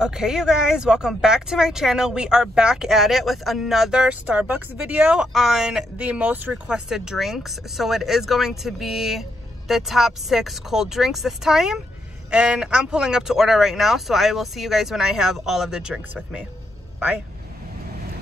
Okay, you guys, welcome back to my channel. We are back at it with another Starbucks video on the most requested drinks. So it is going to be the top six cold drinks this time. And I'm pulling up to order right now, so I will see you guys when I have all of the drinks with me. Bye.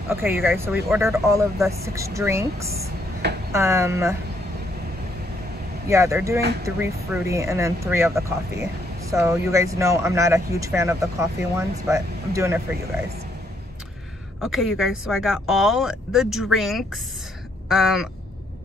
Okay, you guys, so we ordered all of the six drinks. Um, yeah, they're doing three fruity and then three of the coffee. So you guys know I'm not a huge fan of the coffee ones, but I'm doing it for you guys. Okay, you guys, so I got all the drinks. Um,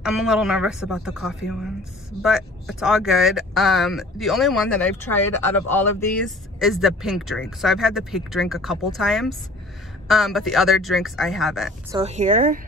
I'm a little nervous about the coffee ones, but it's all good. Um, the only one that I've tried out of all of these is the pink drink. So I've had the pink drink a couple times, um, but the other drinks I haven't. So here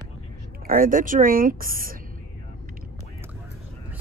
are the drinks.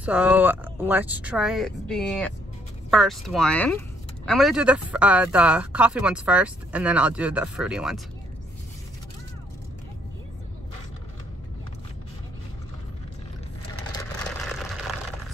So let's try the first one. I'm gonna do the, uh, the coffee ones first and then I'll do the fruity ones.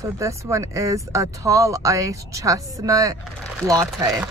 So this one is a tall ice chestnut latte.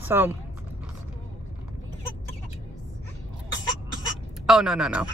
So, oh no, no, no.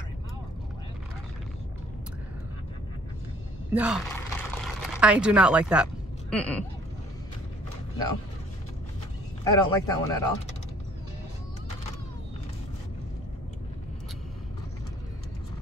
No, I do not like that. Mm-mm. No. I don't like that one at all.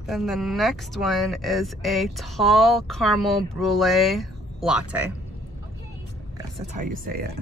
Then the next one is a tall caramel brulee latte. I guess that's how you say it.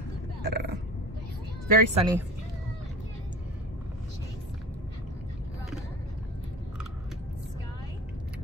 I don't know. Very sunny.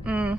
Mm.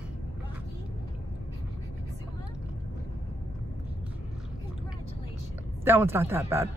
That one's not that bad.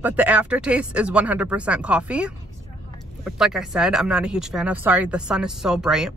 But the aftertaste is 100% coffee. Which, like I said, I'm not a huge fan of. Sorry, the sun is so bright.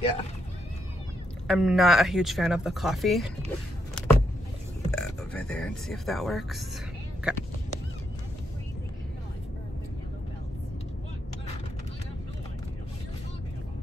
Yeah. I'm not a huge fan of the coffee. over there and see if that works. Okay.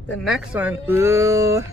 The next one, ooh,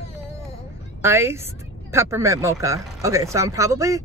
iced peppermint mocha. Okay, so I'm probably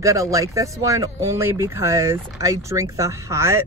gonna like this one only because I drink the hot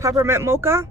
peppermint mocha.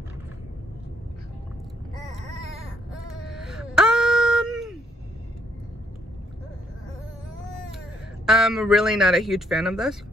Um, I'm really not a huge fan of this.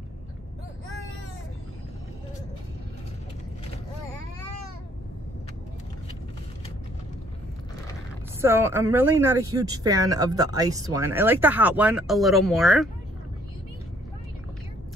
So I'm really not a huge fan of the ice one. I like the hot one a little more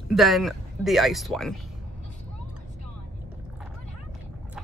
than the iced one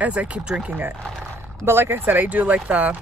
as I keep drinking it. But like I said, I do like the,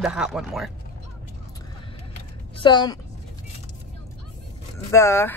the hot one more. So the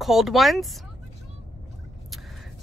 cold ones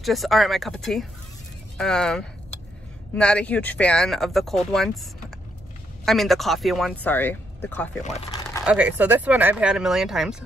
just aren't my cup of tea. Um, not a huge fan of the cold ones. I mean the coffee one, sorry. The coffee one. Okay, so this one I've had a million times.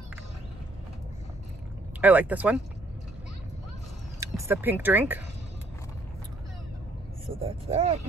I like this one. It's the pink drink. So that's that.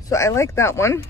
So I like that one.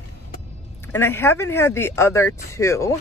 And I haven't had the other two.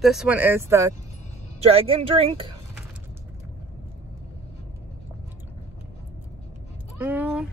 This one is the dragon drink. Mm.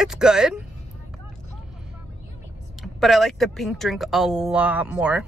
It's good. But I like the pink drink a lot more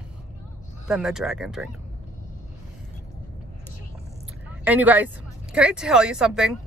than the dragon drink. And you guys, can I tell you something?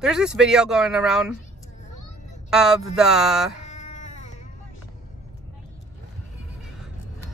There's this video going around of the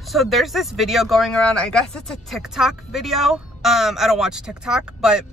so there's this video going around i guess it's a tiktok video um i don't watch tiktok but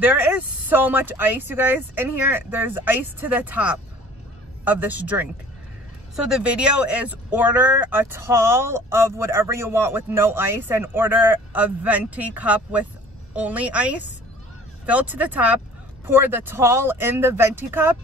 there is so much ice you guys in here. There's ice to the top of this drink. So the video is order a tall of whatever you want with no ice and order a venti cup with only ice. Fill to the top pour the tall in the venti cup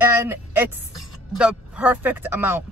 and it's the perfect amount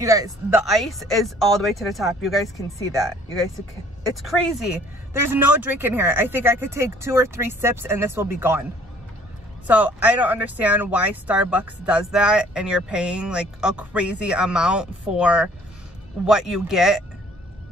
you guys the ice is all the way to the top you guys can see that you guys it's crazy there's no drink in here i think i could take two or three sips and this will be gone So I don't understand why Starbucks does that and you're paying like a crazy amount for what you get.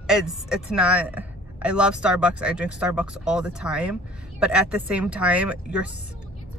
It's, it's not, I love Starbucks. I drink Starbucks all the time. But at the same time, you're,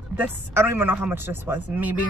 this, I don't even know how much this was. Maybe,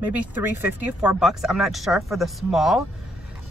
maybe 350, four bucks. I'm not sure for the small,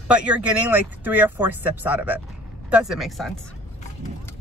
but you're getting like three or four sips out of it. Doesn't make sense.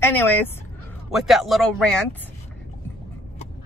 Anyways, with that little rant,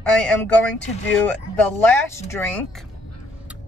I am going to do the last drink.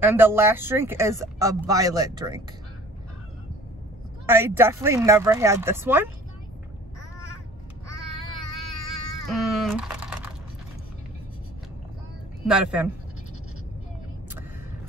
And the last drink is a violet drink. I definitely never had this one. Mm, not a fan.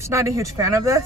Not a huge fan of this.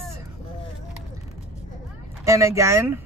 And again,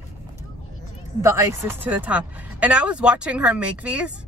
the ice is to the top. And I was watching her make these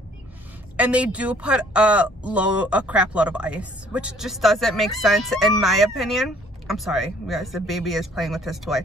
and they do put a low a crap load of ice which just doesn't make sense in my opinion i'm sorry guys the baby is playing with his toy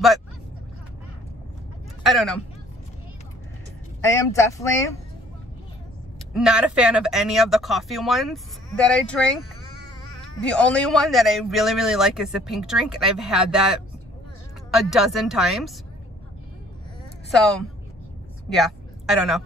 but i don't know i am definitely not a fan of any of the coffee ones that i drink the only one that i really really like is the pink drink and i've had that a dozen times so yeah i don't know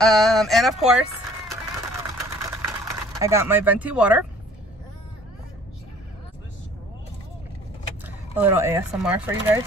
um, and of course, I got my venti water. A little ASMR for you guys.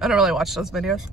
I don't really watch those videos.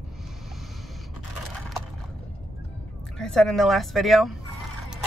I said in the last video,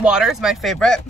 water is my favorite.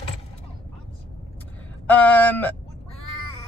Um,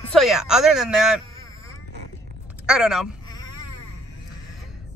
so yeah, other than that, I don't know.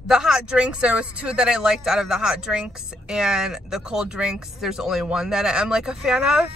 The hot drinks there was two that i liked out of the hot drinks and the cold drinks. There's only one that i'm like a fan of.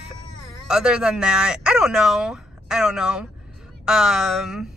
Other than that i don't know. I don't know. Um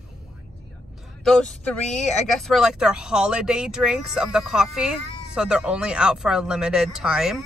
those three i guess were like their holiday drinks of the coffee so they're only out for a limited time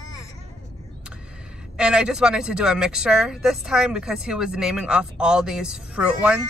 and i just wanted to do a mixture this time because he was naming off all these fruit ones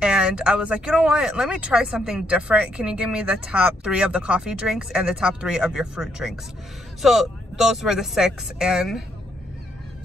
and I was like, you know what? Let me try something different. Can you give me the top three of the coffee drinks and the top three of your fruit drinks? So those were the six and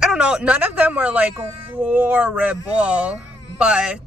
I don't know, none of them were like horrible, but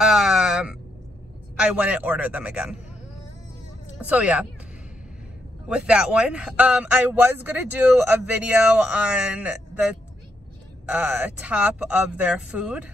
um, I wouldn't order them again. So yeah, with that one. Um, I was gonna do a video on the uh, top of their food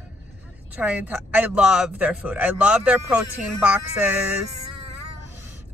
trying to, I love their food. I love their protein boxes.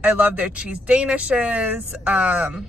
I love their cheese danishes. Um,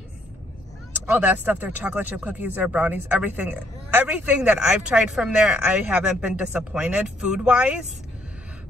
all that stuff, their chocolate chip cookies, their brownies, everything. Everything that I've tried from there, I haven't been disappointed food-wise.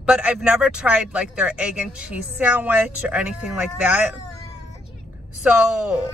But I've never tried like their egg and cheese sandwich or anything like that. So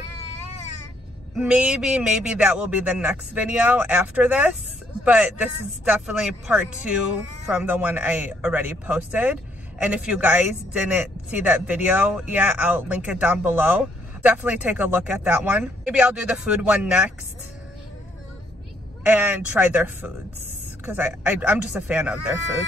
maybe, maybe that will be the next video after this but this is definitely part two from the one I already posted. And if you guys didn't see that video yet, I'll link it down below. Definitely take a look at that one. Maybe I'll do the food one next and try their foods because I, I, I'm just a fan of their foods.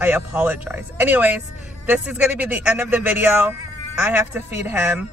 I apologize. Anyways, this is going to be the end of the video. I have to feed him.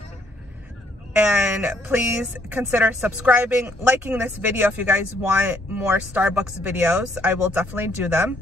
And please consider subscribing liking this video if you guys want more starbucks videos. I will definitely do them.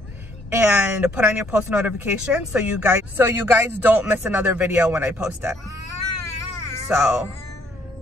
And put on your post notification so you guys so you guys don't miss another video when i post it. So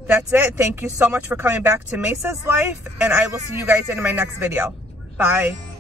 that's it. Thank you so much for coming back to mesa's life and i will see you guys in my next video. Bye